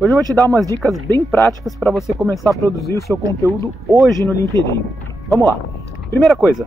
Hoje eu vou te dar umas dicas bem práticas para você começar a produzir o seu conteúdo hoje no LinkedIn. Vamos lá. Primeira coisa,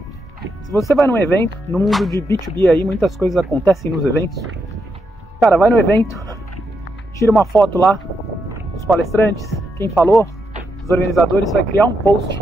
se você vai num evento, no mundo de B2B aí, muitas coisas acontecem nos eventos. Cara, vai no evento, tira uma foto lá dos palestrantes, quem falou, os organizadores, vai criar um post,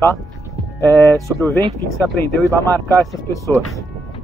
tá? É, sobre o evento, o que você aprendeu e vai marcar essas pessoas.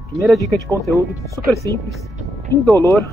Primeira dica de conteúdo, super simples, indolor,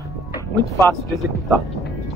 muito fácil de executar.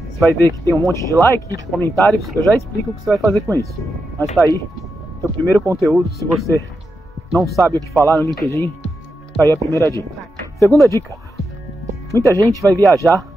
Você vai ver que tem um monte de like, de comentários, eu já explico o que você vai fazer com isso. Mas tá aí, seu primeiro conteúdo, se você não sabe o que falar no LinkedIn, tá aí a primeira dica. Segunda dica, muita gente vai viajar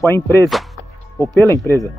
com a empresa, ou pela empresa.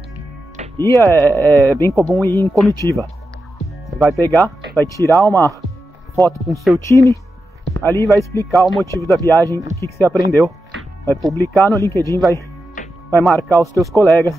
E é, é bem comum ir em comitiva. Você vai pegar, vai tirar uma foto com seu time, ali vai explicar o motivo da viagem, o que, que você aprendeu, vai publicar no LinkedIn, vai, vai marcar os teus colegas,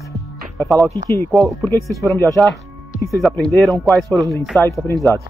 vai falar o que, que qual, por que, que vocês foram viajar, o que, que vocês aprenderam, quais foram os insights aprendizados.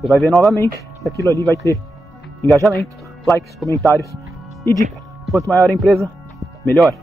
Você vai ver novamente aquilo ali vai ter engajamento, likes, comentários e dica. Quanto maior a empresa, melhor.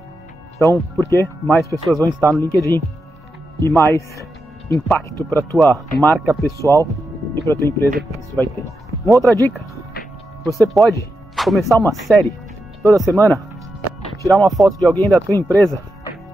Então, porque mais pessoas vão estar no LinkedIn e mais impacto para tua marca pessoal e para tua empresa que isso vai ter. Uma outra dica, você pode começar uma série toda semana, tirar uma foto de alguém da tua empresa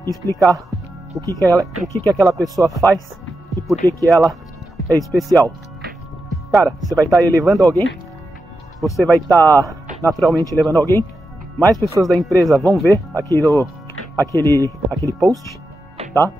e explicar o que que, ela, o que, que aquela pessoa faz e por que que ela é especial. Cara, você vai estar tá elevando alguém, você vai estar tá naturalmente elevando alguém, mais pessoas da empresa vão ver aquilo, aquele, aquele post, tá?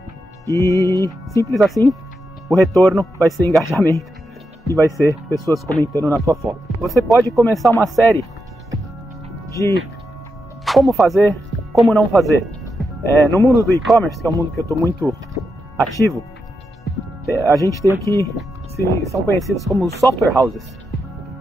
E simples assim, o retorno vai ser engajamento e vai ser pessoas comentando na tua foto. Você pode começar uma série de como fazer, como não fazer. É, no mundo do e-commerce, que é um mundo que eu estou muito ativo, é, a gente tem que são conhecidos como software houses.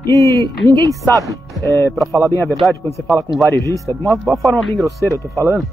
E ninguém sabe, é, para falar bem a verdade, quando você fala com varejista, de uma, uma forma bem grosseira, eu estou falando,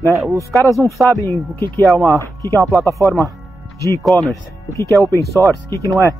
né? Os caras não sabem o que, que é uma, o que, que é uma plataforma de e-commerce, o que, que é open source, o que, que não é.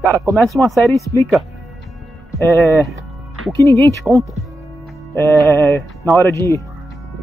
Cara, começa uma série e explica é, o que ninguém te conta é, na hora de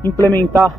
implementar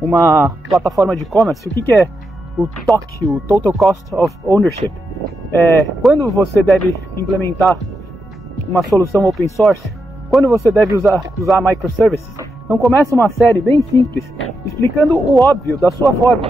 uma plataforma de e-commerce, o que, que é o TOC, o Total Cost of Ownership. É, quando você deve implementar uma solução open source, quando você deve usar, usar microservices, então começa uma série bem simples, explicando o óbvio da sua forma,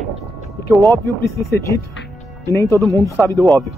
porque o óbvio precisa ser dito e nem todo mundo sabe do óbvio.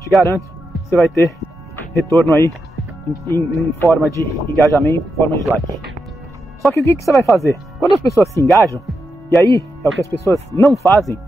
Te garanto, você vai ter retorno aí em, em, em forma de engajamento, forma de like. Só que o que, que você vai fazer? Quando as pessoas se engajam, e aí é o que as pessoas não fazem,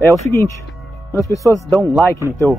é o seguinte: quando as pessoas dão um like no teu,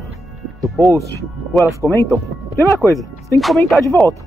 teu post ou elas comentam, primeira coisa, você tem que comentar de volta.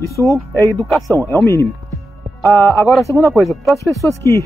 Isso é educação, é o mínimo. Ah, agora, a segunda coisa, para as pessoas que,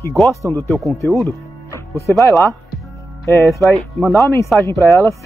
que gostam do teu conteúdo, você vai lá, é, você vai mandar uma mensagem para elas.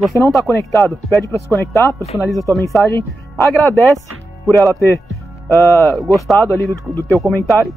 Você não está conectado, pede para se conectar, personaliza a tua mensagem, agradece por ela ter uh, gostado ali do, do teu comentário,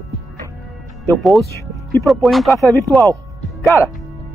teu post e propõe um café virtual. Cara,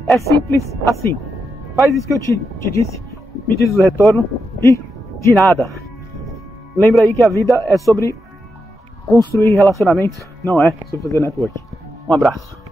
é simples assim. Faz isso que eu te, te disse, me diz o retorno e de nada. Lembra aí que a vida é sobre construir relacionamentos, não é sobre fazer network. Um abraço.